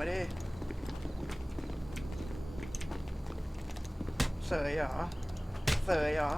ตกไดิเสยเหรอเสยเหรอ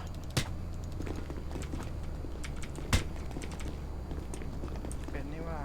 เป็นนี่ว่า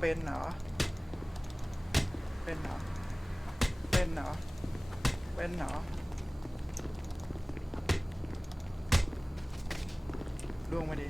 เป็นเหรอ เป็นเหรอ เป็นเหรอ เป็นเหรอล่วงมาดิ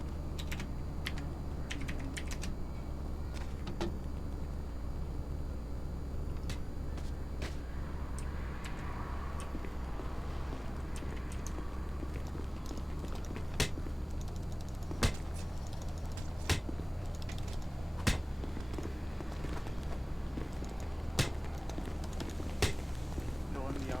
นเดียว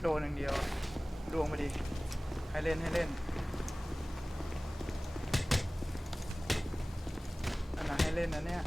โด นอย่างเดียวดวงมาดิให้เล่นให้เล่นอันไหนให้เล่นนะเนี่ย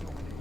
ดวงมาดิ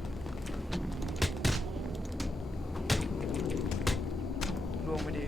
ดวงไปดี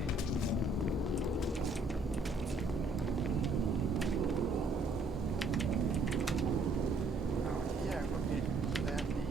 เอาเหี้ยก็ผิดแล้วดี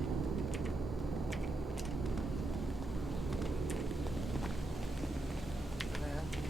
แล้วดี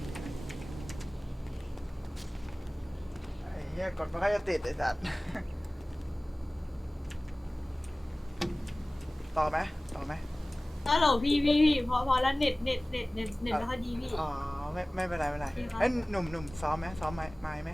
ไอ้เหี้ ยกดมันก็จะติดไอ้สัตว์ต่อไหมต่อไหมฮัลโหลพี่พี่พี่พอพอแล้วเน็ตเน็ตเน็ตเน็ตเน็ตไม่ค่อยดีพี่ อ๋อไม่ไม่เป็นไรไม่เป็นไรโอเคครับเอ้ยหนุ่มหนุ่มซ้อมไหมซ้อมไม้ไม้ไหม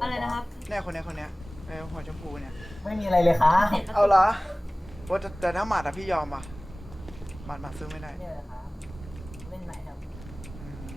อะไรนะครับเนี่ยคนเนี้ยคนเนี้ยเออหัวชมพูเนี่ย ไม่มีอะไรเลยค่ะเน็ตกระเอาตุกเหรอว่าแต่แต่ถ้าหมัดอะพี่ยอมป่ะหมัดหมัดซื้อไม่ได้เนี่ยเลยค่ะเล่นไหนครับ อืม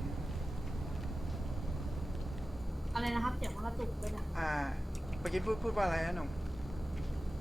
อะไรนะครับเสียงมันกระตุกเลยนะอ่าเมื่อกี้พูดพูดว่าอะไรนะหนุ่ม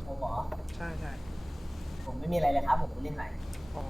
ผมหมอใช่ใช่ผมไม่มีอะไรเลยครับ ผมเล่นไหนอ๋อ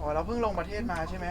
อ๋อเราเพิ่งลงประเทศมาใช่ไหม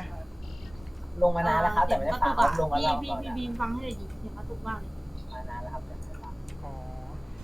ลงมานานแล้วครับ แต่ไม่ได้เสียงกฝากระตุกครับลงมาอะพี่เราพี่ก่อนพี่บีมฟังให้หน่อยดิเสียงกระตุกมากเลยมานานแล้วครับแต่ไม่ได้ฝากอ๋อ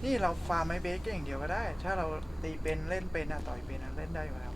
นี่เราฟาร์มไม้เบสก็อย่างเดียวก็ได้ ถ้าเราตีเป็นเล่นเป็นอะต่อยเป็นอะเล่นได้อยู่แล้ว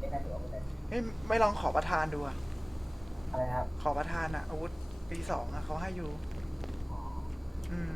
เล่นได้ถือว่าเป็นเฮ้ยไม่ลองขอประทานดูอะอะไรครับขอประทานอะอาวุธปีสองอะเขาให้อยู่อ๋อ อืม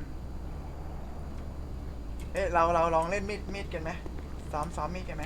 เอ๊ะเราเราลองเล่นมีดมีดกันไหมซ้อมซ้อมมีดกันไหม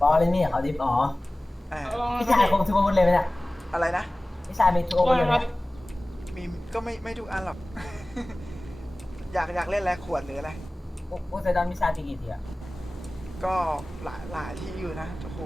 บอลเล่นนี่เขาดิฟอ๋ออ่าพี่ชายคงทุกอาวุธเลยไหมเนี่ยอะไรนะ พี่ชายมีทุกอาวุธเลยไหมมีก็ไม่ไม่ทุกอันหรอก อยากอยากเล่นอะไรขวดหรืออะไรพวกพวกไซดอนพี่ชายตีกี่ทีอะก็หลายหลายที่อยู่นะโอ้โห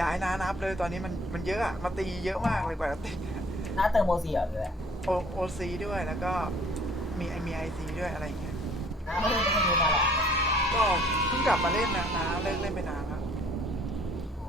ย้ายนานับเลยตอนนี้มันมันเยอะอะมาตีเยอะมากเลยกว่าจะตีน้าเติมโมซีเหรอหรืออะไรโอโอซีด้วยแล้วก็ มีไอมีไอซีด้วยอะไรอย่างเงี้ยน้าไม่ได้เป็นคนดูมาหรอกก็เพิ่งกลับมาเล่นนะนะเลิกเล่นไปนานแล้วอ๋อ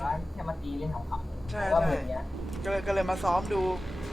ร้านแค่มาตีเล่นขำๆใช่ว่าใช่เหมือนเนี้ยก็เลยก็เลยมาซ้อมดู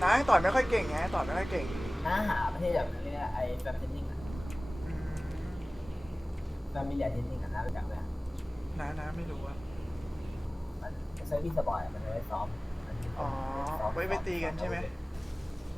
นะต่อยไม่ค่อยเก่งไงต่อยไม่ค่อยเก่งน้าหาประเทศแบบนี้เนี่ยไอ้แฟมเทนนิ่งอะอืมแฟมิเลียเทนนิ่งอะน้ารู้จักไหมอะนะนะไม่รู้อะมันเซอร์วิสสปอยล์มันเอาไว้ซ้อมมันมีอ๋อซ้อมไว้ไปตีกันใช่ไหม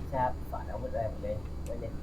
ใช่ครับสอนอาวุธอะไรหมดเลยไว้เล่น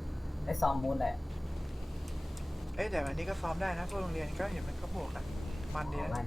ได้ซ้อมมูนแหละเอ้ยแต่วันนี้ก็ซ้อมได้นะพวกโรงเรียนก็เห็นมันก็บวกกันมันดีนะ มัน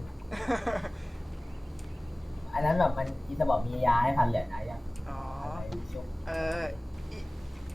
อันนั้นแบบมันอีสบอกมียาให้พันเหรียญนะยังอ๋อ อะไรชุบ เอออี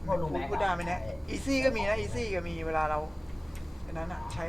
พวกรูแม็กอะ พูดได้ไหมเนี่ยใช่อีซี่ก็มีนะอีซี่ก็มีเวลาเราอันนั้นอะใช้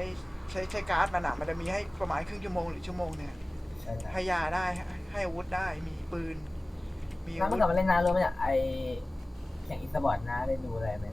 ใช้ใช้การ์ดมันอะมันจะมีให้ประมาณครึ่งชั่วโมงหรือชั่วโมงเนี่ยใช่ใช่ให้ยาได้ให้ให้อาวุธได้มีปืน มีน้าอาวุเมื่อธ ก่อนมาเล่นน้ารู้ไหมเนี่ยไอแข่งอีสบอร์ดน้าได้ดูอะไรไหม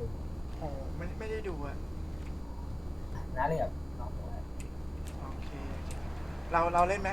ที่น้าไม่ค่อยดูโอ้ไม่ไม่ได้ดูอะน้าเล่นกับน้องผมอะโอเคเราเราเล่นไหม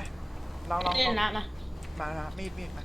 ลองลองเล่นนะนะมามามีดมีดมา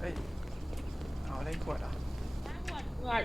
เฮ้ยเอาเล่นขวดเหรอ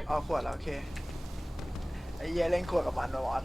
อ๋อขวดแล้วโอเคไอ้เหี้ยเล่นขวดกับมันมาวอส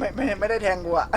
ไม่ไม่ไม่ได้แทงกูอะ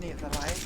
นี่สไลด์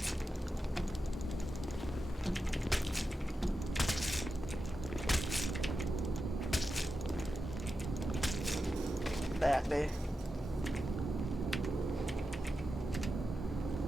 แตกเลย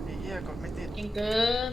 ไอ้เหี้ยกดไม่ติด เก่งเกิน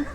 ได้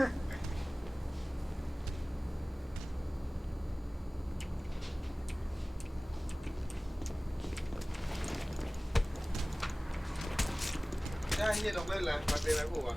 เฮียต้องเล่นแล้วมาเป็นอะไรกูอะ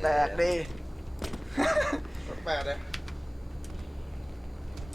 แตกดี แปดเลยแ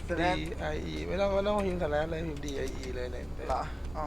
สดดีงไอเอไม่ต้องไม่ต้องพิมพ์สแลนเลยพิมพ์ดีไอเอเลยเนี่ยเหรอ อ๋อ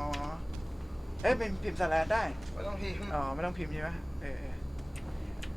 เอ้ยเป็นพิมพ์สแลนได้ ไม่ต้องพิมพ์อ๋อ ไม่ต้องพิมพ์ใช่ไหมเออเออ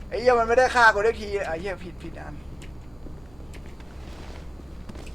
ไอ้เหี้ยมันไม่ได้ค่ากูได้ทีไอ้เหี้ยผิดผิดอัน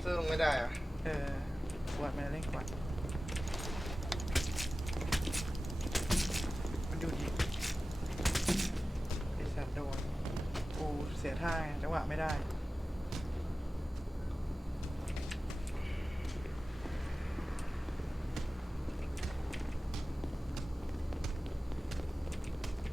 ซื้อลงไม่ได้อะเออขวดมันเล่นขวดมันดูดีไอ้สัตว์โดนกูเสียท่าไงจังหวะไม่ได้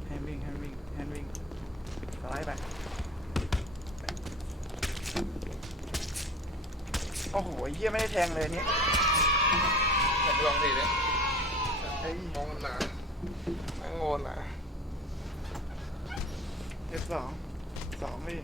แฮนด์วิ่งแฮนด์วิ่งแฮนด์วิ่งสไลด์ไป โอ้โหไอ้เหี้ยไม่ได้แทงเลยอันนี้แต่ลองทีดิเฮ้ยมองมันหนาแม่งโงนหนาเอฟสองสองดิ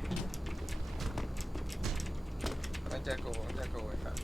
มันจะโกงจะโกงไอ้สัส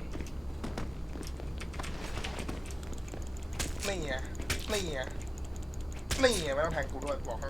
นี่ไงนี่ไงนี่ไงไม่ต้องแทงกูด้วยบอกให้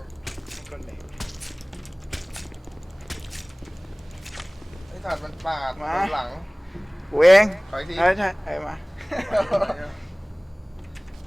มันก็เหลวไอ้สัตว์มันปาดมาโดนหลัง กูเองขออีกที ใช่ใช่ไอ้มา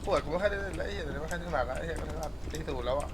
ปวดกูไม่ค่อยได้เล่นแล้วไอ้เหี้ยเดี๋ยวไม่ค่อยถนัดแล้วไอ้เหี้ยก็ถนัดตีสูตรแล้วอะ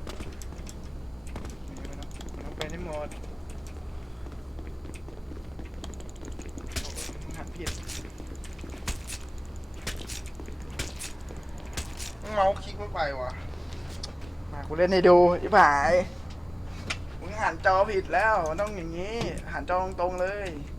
มันต้องมันต้องไปให้หมดโอ้โหมึงหันผิดเมาส์คลิกไม่ไปว่ะมากูเล่นให้ดูไอ้ผายมึงหันจอผิดแล้วมันต้องอย่างนี้ หันจอตรงๆเลยเ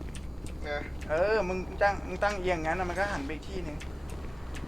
นี่ยเออ มึงตั้งมึงตั้งเอียงงั้นนะมันก็หันไปอีกที่หนึ่ง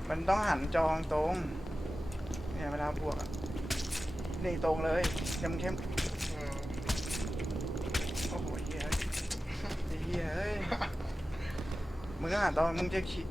มันต้องหันจองตรง เนี่ยเวลาบวกอะนี่ตรงเลยเข้มเข้มอืมโอ้โหเฮียไอ้เฮียเอ้ย มึงก็หันตอนมึงจะขี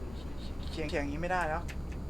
เขียงเขียงอย่างนี้ไม่ได้แล้ว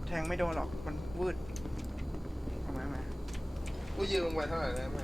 แทงไม่โดนหรอก มันวืดเอามาเอามากูยืมมึงไปเท่าไหร่ได้ไหม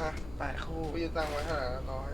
ฮะ แปดคู่กูยืมตังค์ไว้เท่าไหร่ร้อย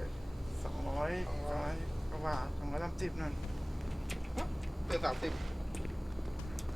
สองร้อยสองร้ร้ออยยกว่าบาทสองร้อยสามสิบนั่นเป็นสามสิบ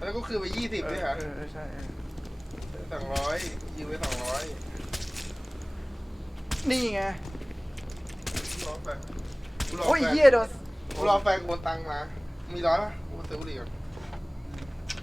แล้วก็คือไปยี่สิบด้วยเหรอเออเออใช่เออสองร้อยยืมไปสองร้อยนี่ไงรอแฟนกูรอโอ้ยแฟนเฮียโดนกูรอแฟนกูโอนตังค์มา มีร้อยปะกูซื้อบุหรี่ก่อน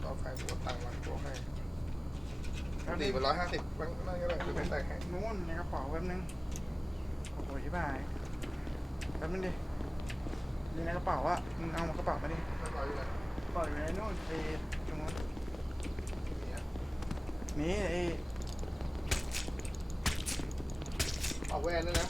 รอแฟนกูโอนตังค์มากูให้บุหรี่มันร้อยห้าสิบมันนั่นก็ได้กูไม่ใส่ให้นู่นในกระเป๋าแป๊บนึง โอ้โหยี่บาแป๊บนึงดินี่ในกระเป๋าอะมึงเอามากระเป๋ามาดิมันร้อยอยู่ไหนกระเป๋าอยู่ในนู่นไอ้ตรงนู้นมีอะนี่ไอ้เอาแวนด้วยนะ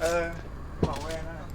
เออกระเป๋าแหวนนั่นน่ะ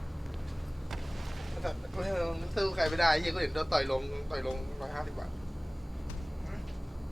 แต่ไม่ให้มันซื้อใครไม่ได้เฮียก็เห็นโดนต่อยลงต่อยลงร้อยห้าสิบบาท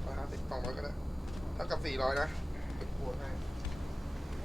ร้อยห้าสิบสองร้อยก็ได้เท่ากับสี่ร้อยนะเก็บปวดให้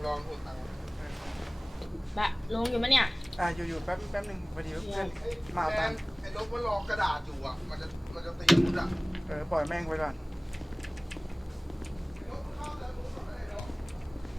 ลองทวงตังค์ บะลงอยู่มะเนี่ย อะอยู่ๆแป๊บแป๊บนึงพอดีว่าเพื่อนมาเอาตังค์ไอ้นกมันรอกระดาษอยู่อะ มันจะ มันจะตีมุดอะเออปล่อยแม่งไปก่อน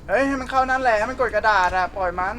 เฮ้ยให้มันเข้านั่นแหละให้มันกดกระดาษอะปล่อยมัน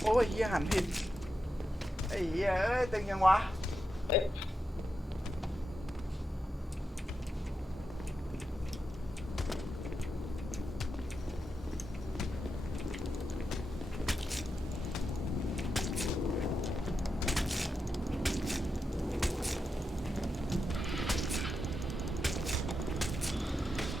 โอ้ยเฮียหันผิดไอ้เฮียเอ้ยตึงยังวะ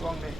ล่วงดิ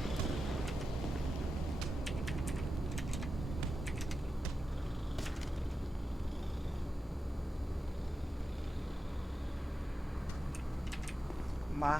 มา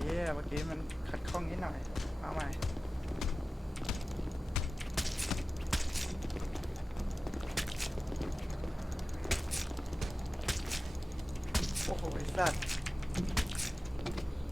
เหี้ยเมื่อกี้มันขัดข้องนิดหน่อยเอาใหม่ โอ้โหไอ้สัตว์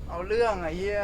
เอาเรื่องไอ้เหี้ย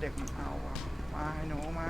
เด็กมันเอาอะมาให้หนูมา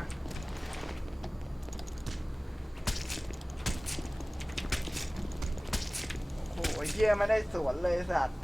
โอ้โหไอ้ เหี้ยไม่ได้สวนเลยสัตว์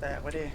แตกไปดิ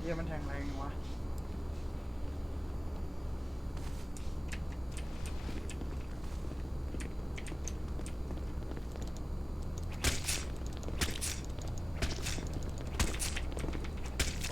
เยี่ยมันแทงแรงจังวะ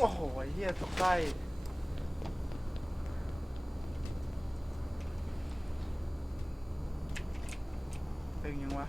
โอ้โหไอ้เฮียตกใต้งยังวะ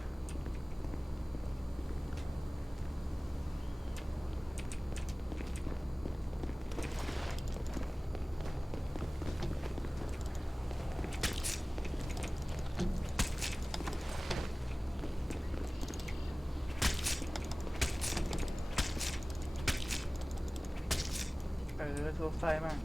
เออทุก ไส้มาก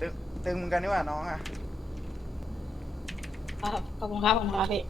ตึงตึงเหมือนกันนี่หว่าน้องอะ ครับขอบคุณครับขอบคุณครับพี่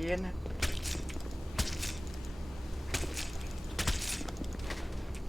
เย็นนะ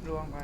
ล่วงไป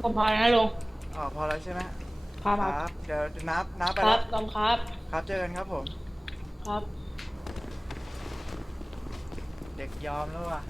ผมพอแล้วนะลุงอ๋อพอแล้วใช่ไหมครับคครัรับบเดี๋ยวนับนับไปครัแล้บวขอบคุณครับ ครับเจอกันครับผม ครับ เด็กยอมแล้วว่ะ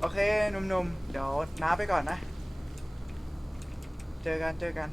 โอเคหนุ่มๆ เดี๋ยวน้าไปก่อนนะ เจอกันเจอกัน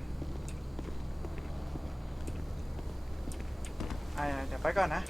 อ่าเดี๋ยวไปก่อนนะ